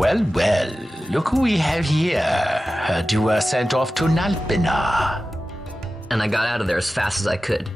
Well, well, look who we have here. You were sent off to Nalbina. And I got out of there as fast as I could.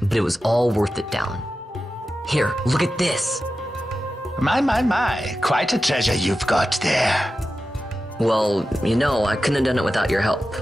But it was all worth it, Dalan. Here, look at this. My, my, my. Quite a treasure you've got there. Well, you know, I couldn't have done it without your help.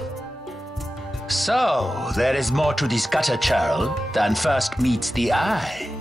So, there is more to this gutter churl than first meets the eye.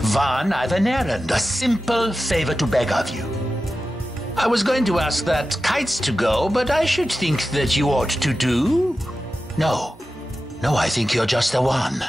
Vaan, I've an errand, a simple favor to beg of you. I was going to ask that Kytes to go, but I should think that you ought to do. No. No, I think you're just the one.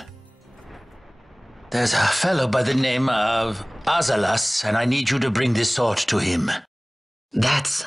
There's a fellow by the name of Azelas, and I need you to bring this sword to him. That's.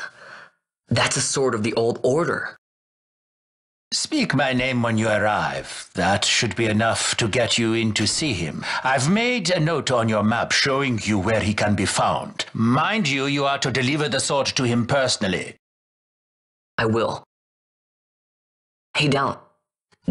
That's a sword of the old order. Speak my name when you arrive. That should be enough to get you in to see him. I've made a note on your map showing you where he can be found. Mind you, you are to deliver the sword to him personally. I will. Hey, Dalan.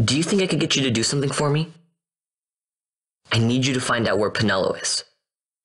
Do you think I could get you to do something for me? I need you to find out where Penelo is.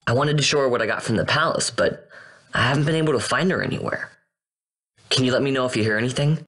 I wanted to show her what I got from the palace, but I haven't been able to find her anywhere. Can you let me know if you hear anything?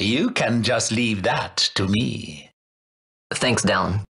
You can just leave that to me. Thanks, Dalan.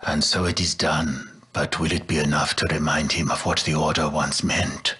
And so it is done. But will it be enough to remind him of what the Order once meant?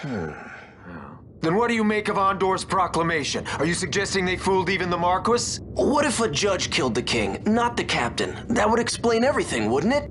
Hmm. Then what do you make of Ondore's proclamation? Are you suggesting they fooled even the Marquis? What if a judge killed the king, not the captain? That would explain everything, wouldn't it?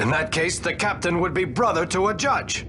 In that case, the captain would be brother to a judge.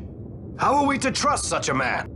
How are we to trust such a man?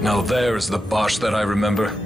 Now there is the Basch that I remember.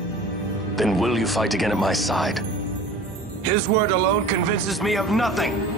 Then will you fight again at my side? His word alone convinces me of nothing.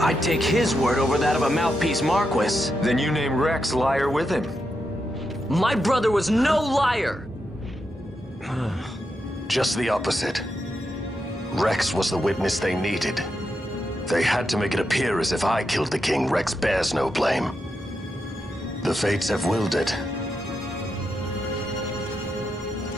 I'd take his word over that of a mouthpiece Marquis. Then you name Reks liar with him. My brother was no liar! Just the opposite. Reks was the witness they needed. They had to make it appear as if I killed the king. Reks bears no blame. The fates have willed it.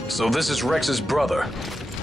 So this is Reks's brother.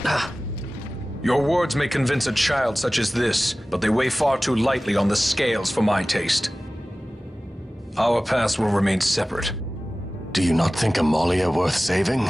Ah. Your words may convince a child such as this, but they weigh far too lightly on the scales for my taste. Our paths will remain separate. Do you not think Amalia worth saving?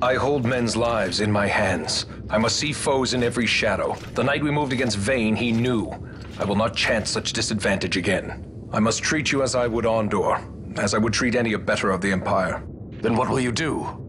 I hold men's lives in my hands. I must see foes in every shadow. The night we moved against Vayne, he knew. I will not chance such disadvantage again. I must treat you as I would Ondore, as I would treat any abettor of the Empire. Then what will you do?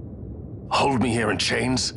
Hold me here in chains?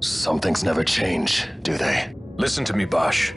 Some things never change, do they? Listen to me, Basch.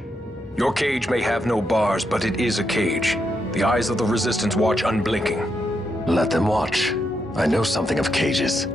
Your cage may have no bars, but it is a cage. The eyes of the Resistance watch unblinking. Let them watch. I know something of cages.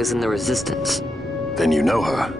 Amalia's in the Resistance. Then you know her.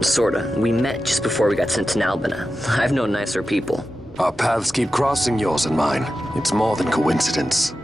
Sorta. We met just before we got sent to Nalbina. I've known nicer people. Our paths keep crossing yours and mine. It's more than coincidence.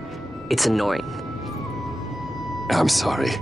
It's annoying. I'm sorry.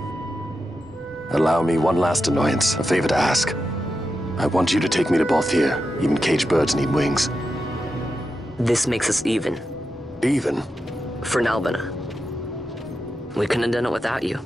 Allow me one last annoyance, a favor to ask. I want you to take me to Balthier. Even caged birds need wings. This makes us even. Even? For Nalbina. We couldn't have done it without you.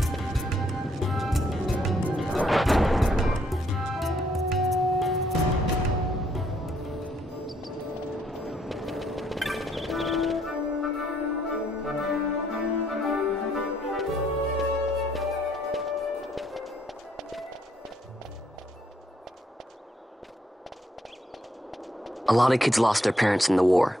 Lot of kids lost their parents in the war.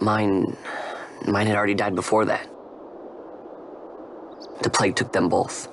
Mine. mine had already died before that. The plague took them both.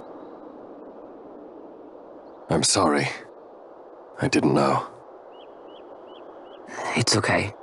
I'm sorry. I didn't know. It's okay.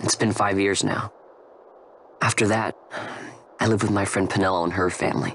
It's been five years now. After that, I lived with my friend Penelo and her family.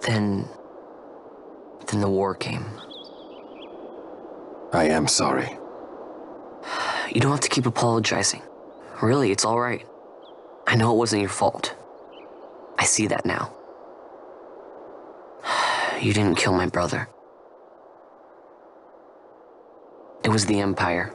Then. then the war came. I am sorry. You don't have to keep apologizing. Really, it's alright. I know it wasn't your fault. I see that now. You didn't kill my brother. It was the Empire.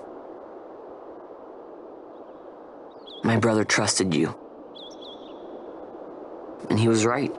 My brother trusted you. And he was right.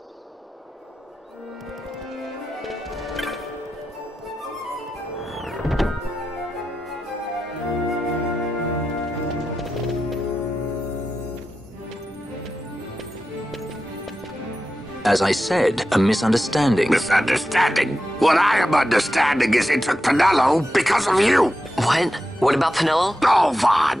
As I said, a misunderstanding. Misunderstanding? What I am understanding is it took Penelo because of you. What? What about Penelo? Oh, Vaan,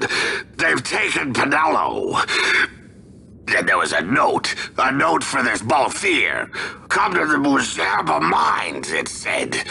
they've taken Penelo. And there was a note, a note for this Balthier. Come to the Bhujerba Mines, it said.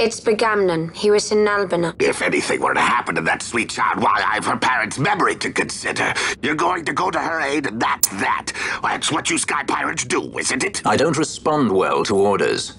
It's Ba'Gamnan. He was in Nalbina. If anything were to happen to that sweet child while I've her parents' memory to consider, you're going to go to her aid, and that's that. That's what you Sky Pirates do, isn't it? I don't respond well to orders.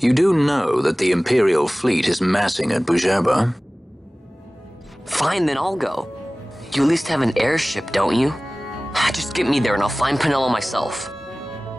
You do know that the Imperial fleet is massing at Bhujerba? Fine, then I'll go. You at least have an airship, don't you? Just get me there and I'll find Penelo myself.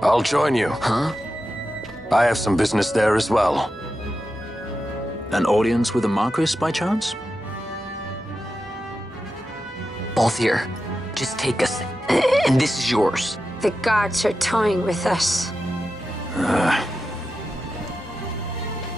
I'll join you. Huh? I have some business there as well. An audience with the Marquis, by chance? Both here. just take us, and this is yours. The guards are toying with us. Uh,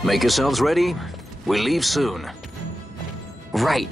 make yourselves ready. We leave soon. Right.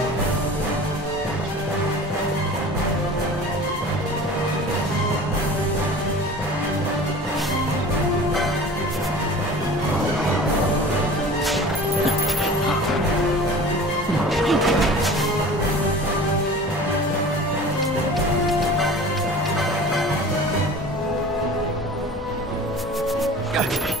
Okay.